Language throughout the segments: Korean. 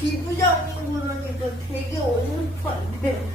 지부장님 그러니까 되게 어색한데.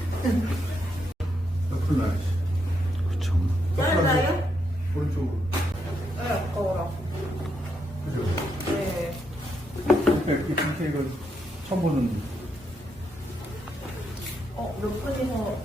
옆으로 나야지. 그쵸. 잘라요? 오른쪽으로. 네, 아까워라. 그죠? 네. 이렇게 이렇게 이거 처음 보는. 어, 몇 분이서.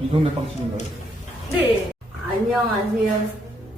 이 동네 빵집인가요? 네. 안녕하세요.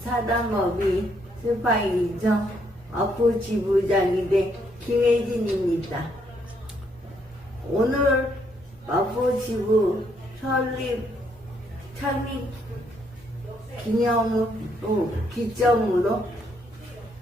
사단법이 스파이죠. 아프 지부장인데 김혜진입니다. 오늘 마포 지부 설립 창립 기념으로 기점으로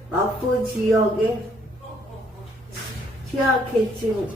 마포 지역의 취약계층에게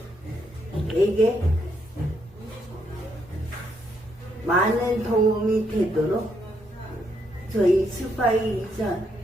많은 도움이 되도록 저희 스파이전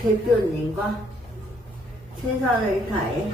대표님과 최선을 다해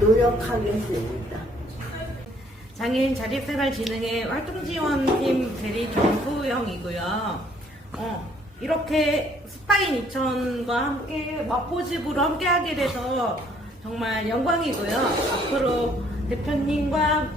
노력하겠습니다. 장애인 자립생활진흥회 활동지원팀 대리 정소영이고요. 어, 이렇게 스파인 2000과 함께 마포집으로 함께 하게 돼서 정말 영광이고요. 앞으로 대표님과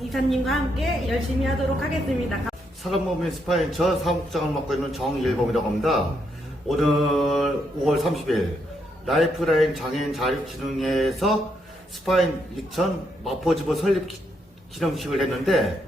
이사님과 함께 열심히 하도록 하겠습니다. 사람몸의 스파인 저 사무국장을 맡고 있는 정일범이라고 합니다. 오늘 5월 30일 라이프라인 장애인 자립진흥회에서 스파인 2000 마포지부 설립 기- 기념식을 했는데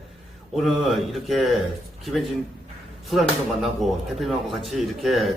오늘 이렇게 김혜진 수장님도 만나고 대표님하고 같이 이렇게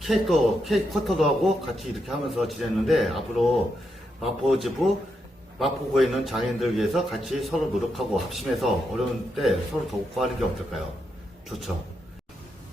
케이크도 케이크 커터도 하고 같이 이렇게 하면서 지냈는데 앞으로 마포지부 마포구에 있는 장애인들 위해서 같이 서로 노력하고 합심해서 어려운 때 서로 돕고 하는 게 어떨까요? 좋죠.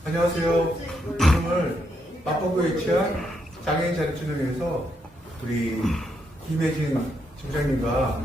안녕하세요. 오늘 마포구에 위치한 장애인 자립진흥회에서 우리 김혜진 지부장님과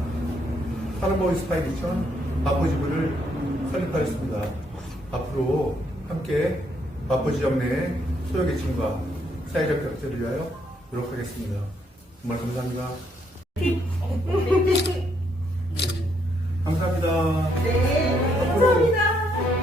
사람보이 스파이 미천 마포지부를 설립하였습니다. 앞으로 함께 마포 지역 내 소외계층과 사회적 격제를 위하여 노력하겠습니다. 정말 감사합니다. 감사합니다. 네, 감사합니다.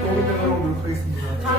좋은 대화로 노력하겠습니다. 감사합니다.